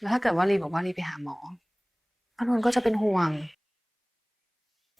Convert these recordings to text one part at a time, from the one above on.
แล้วถ้าเกิดว่าลีบอกว่าลีไปหาหมอพนนท์ก็จะเป็นห่วง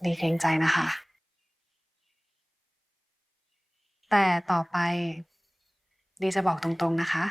ลีเกรงใจนะคะ แต่ต่อไปลีจะบอกตรงๆนะคะ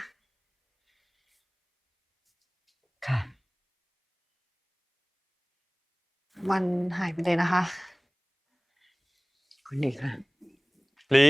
ค่ะวันหายไปเลยนะคะ คุณดีค่ะ ลี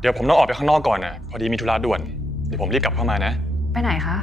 เดี๋ยวผมต้องออกไปข้างนอกก่อนนะพอดีมีธุระด่วน เดี๋ยวผมรีบกลับเข้ามานะ ไปไหนคะ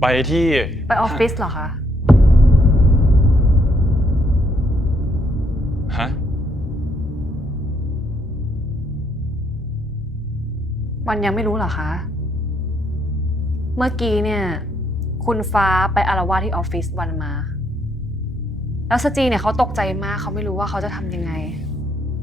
ไปที่ ไปออฟฟิศเหรอคะ ฮะวันยังไม่รู้เหรอคะ เมื่อกี้เนี่ย คุณฟ้าไปอารวาสที่ออฟฟิศวันมา แล้วสจีเนี่ยเขาตกใจมากเขาไม่รู้ว่าเขาจะทำยังไง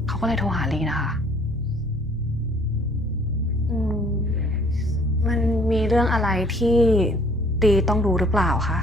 เขาก็เลยโทรหาลีนะคะ อืม มัน มีเรื่องอะไรที่ตีต้องรู้หรือเปล่าคะ